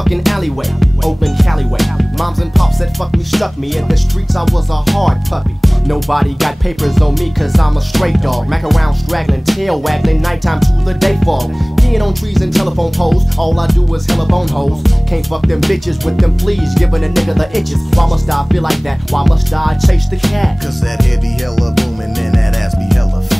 fucking alleyway, open Callaway. Moms and pops said fuck me, stuck me. In the streets, I was a hard puppy. Nobody got papers on me, cause I'm a straight dog. Mac around straggling, tail waggling, nighttime to the day fog. Peeing on trees and telephone poles, all I do is hella bone hoes. Can't fuck them bitches with them fleas, giving a nigga the itches. Why must I feel like that? Why must I chase the cat? Cause that heavy hella booming and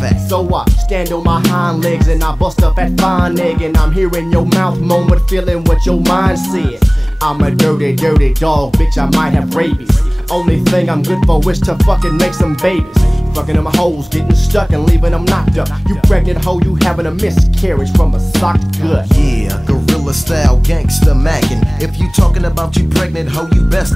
that fat. So I stand on my hind legs and I bust up at fine egg and I'm hearing your mouth with feeling what your mind said. I'm a dirty, dirty dog, bitch. I might have rabies. Only thing I'm good for is to fucking make some babies. Fucking them hoes, getting stuck and leaving them knocked up. You pregnant hoe, you having a miscarriage from a sock gut. Yeah, gorilla style gangster mackin'. If you talking about you pregnant hoe, you best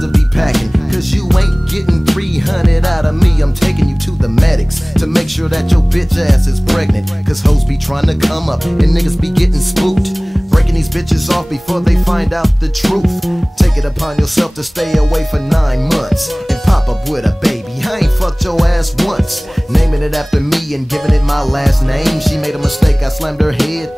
to be packing. Cause you ain't getting 300 out of me. I'm taking you to the medics to make sure that your bitch ass is pregnant. Cause hoes be trying to come up and niggas be getting spooked. Breaking these bitches off before they find out the truth. Take it upon yourself to stay away for nine months and pop with a baby. I ain't fucked your ass once. Naming it after me and giving it my last name. She made a mistake, I slammed her head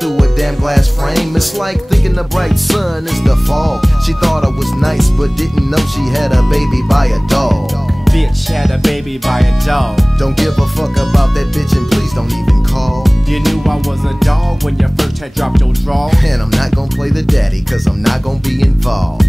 through a damn glass frame. It's like thinking the bright sun is the fall. She thought I was nice, but didn't know she had a baby by a dog. Bitch had a baby by a dog. Don't give a fuck about that bitch and please don't even call. You knew I was a dog when you first had dropped your draw. And I'm not gonna play the daddy, cause I'm not gonna be involved.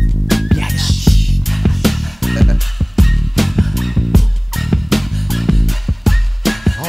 Yes.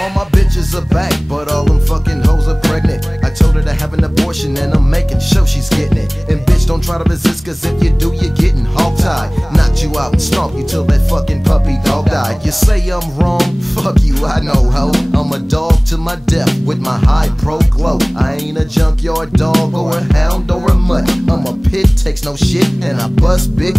All my bitches are back, but all them fucking hoes are pregnant. I told her to have an abortion and I'm making sure she's getting it. And bitch, don't try to resist, cause if you do, you're getting hog tied. Knock you out and stomp you till that fucking puppy dog died. You say I'm wrong? Fuck you, I know ho. I'm a dog to my death with my high pro glow. I ain't a junkyard dog or a hound or a mutt. I'm a pit, takes no shit, and I bust big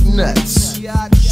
nuts.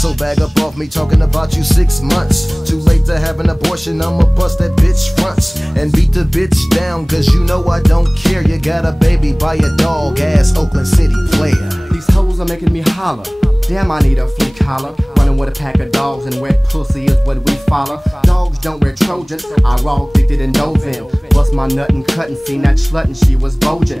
So bag up off me talking about you six months. Too to have an abortion, I'ma bust that bitch fronts and beat the bitch down. Cause you know I don't care. You got a baby by a dog ass Oakland City player. These hoes are making me holler. Damn, I need a flea collar. Running with a pack of dogs and wet pussy is what we follow. Dogs don't wear Trojans. I raw addicted and dove in. Bust my nut and cut and seen that slut and she was bulging.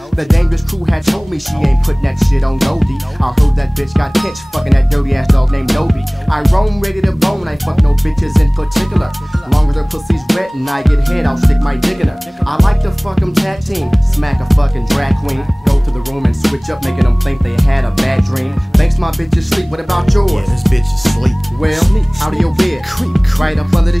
The dangerous crew had told me she ain't putting that shit on Goldy. I heard that bitch got pinched fucking that dirty ass dog named Dobie. I roam ready to bone. I fuck no bitches in particular. Long as her pussy's wet and I get head, I'll stick my dick in her. I like to fuck 'em tag team. Smack a fucking drag queen. Go to the room and switch up, making them think they had a bad dream. Thanks my bitches sleep. What about yours? Yeah, this bitch is sleep. Well, out of your bed, creep, right up under the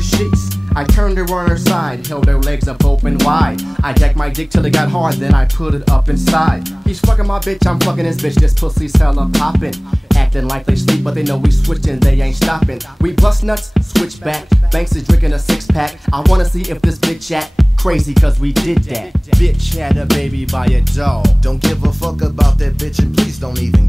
sheets. I turned her on her side, held her legs up open wide. I jacked my dick till it got hard, then I put it up inside. He's fucking my bitch, I'm fucking his bitch. This pussy's hella poppin'. Acting like they sleep, but they know we switching, they ain't stopping. We bust nuts, switch back. Banks is drinking a six pack. I wanna see if this bitch act crazy, cause we did that. Bitch had a baby by a dog. Don't give a fuck about that bitch and please don't even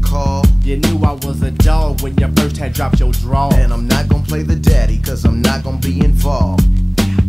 call. You knew I was a dog when you first had dropped your draw. And I'm not gonna play the daddy, cause I'm not gonna be involved.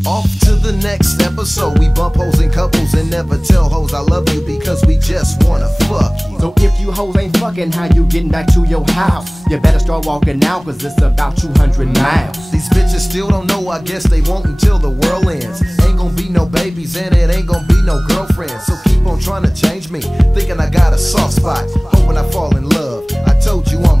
Off to the next episode. We bump hoes and couples and never tell hoes I love you because we just wanna fuck you. So if you hoes ain't fucking, how you getting back to your house? You better start walking now, cause it's about 200 miles. These bitches still don't know, I guess they won't until the world ends. Ain't gonna be no babies and it ain't gonna be no girlfriends. So keep on trying to change me, thinking I got a soft spot, hoping I fall in love. I told you I'm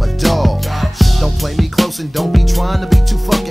a dog. Don't play me close and don't be trying to be too fucking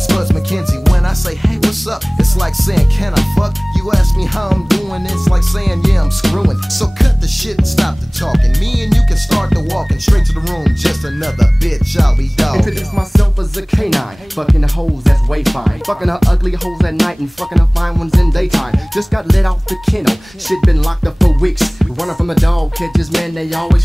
Spuds MacKenzie. When I say, hey, what's up? It's like saying, can I fuck? You ask me how I'm doing, it's like saying, yeah, I'm screwing. So cut the shit and stop the talking. Me and you can start walking straight to the room. Just another bitch, I'll be dog. Introduce myself as a canine, fucking the hoes that's way fine. Fucking the ugly hoes at night and fucking the fine ones in daytime. Just got let off the kennel, shit been locked up for weeks. Running from the dog catchers, man, they always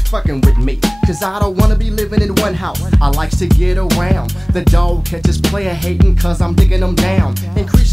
fucking with me. Cause I don't wanna be living in one house, I likes to get around. The dog catchers player hating cause I'm digging them down.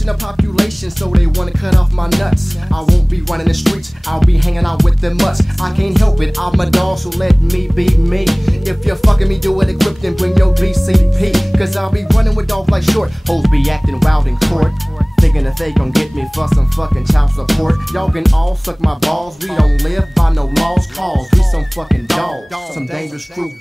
Increasing the population so they wanna cut off my nuts. I won't be running the streets, I'll be hanging out with them mutts. I can't help it, I'm a dog, so let me be me. If you're fucking me, do it equipped and bring your BCP. Cause I'll be running with dogs like short. Hoes be acting wild in court. Thinking that they gon' get me for some fucking child support. Y'all can all suck my balls. We don't live by no laws, cause we some fucking dogs. Some dangerous fruit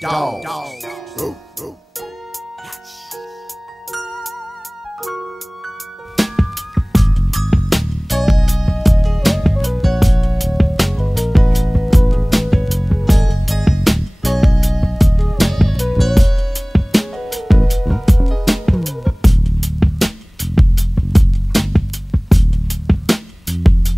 dogs. Ooh, ooh.